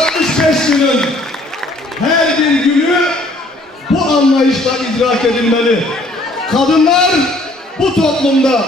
365 günün her bir günü bu anlayışla idrak edilmeli. Kadınlar bu toplumda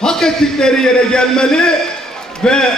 hak ettikleri yere gelmeli ve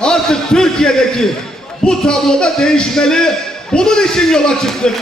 artık Türkiye'deki bu tabloda değişmeli. Bunun için yola çıktık.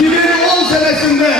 ...2010 senesinde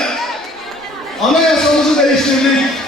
anayasamızı değiştirdik.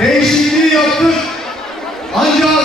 Değişikliği yaptık. Ancak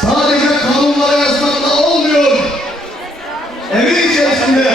sadece kanunlara yazmakla olmuyor. Evin içerisinde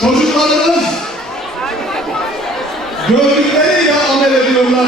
çocuklarımız gördükleriyle amel ediyorlar.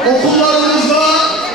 Okullarımızda,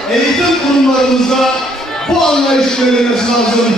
eğitim kurumlarımızda bu anlayış verilmesi lazım.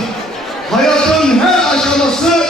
Hayatın her aşaması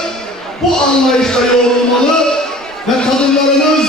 bu anlayışla yoğrulmalı ve kadınlarımız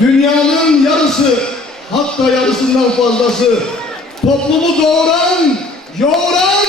dünyanın yarısı hatta yarısından fazlası toplumu doğuran, yoğuran,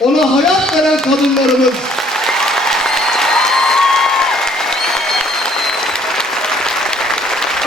ona hayat veren kadınlarımız.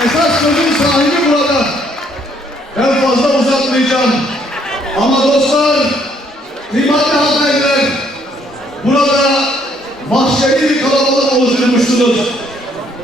Esas sözün sahibi burada. Ben fazla uzatmayacağım. Ama dostlar, kıymetli hanımefendiler, burada mahşeri bir kalabalık oluşturmuşsunuz.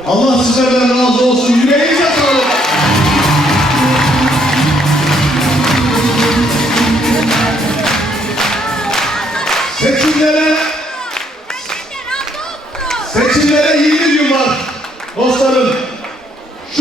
Allah sizlerden razı olsun. Yüreğinize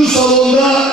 Şu salonda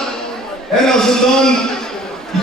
en azından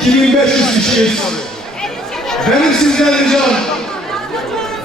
2500 kişiyiz. Benim sizden ricam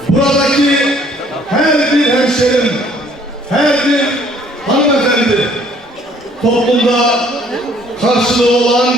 buradaki her bir hemşerim, her bir hanımefendi toplumda karşılığı olan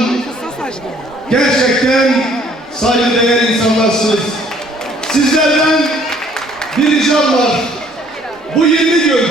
gerçekten saygıdeğer insanlarsınız. Sizlerden bir ricam var. Bu 20 gün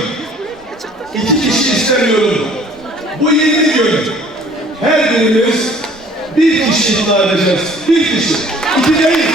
iki kişi istemiyorum. Bu 20 gün her birimiz bir kişi iddia edeceğiz. Bir kişi. İki değil.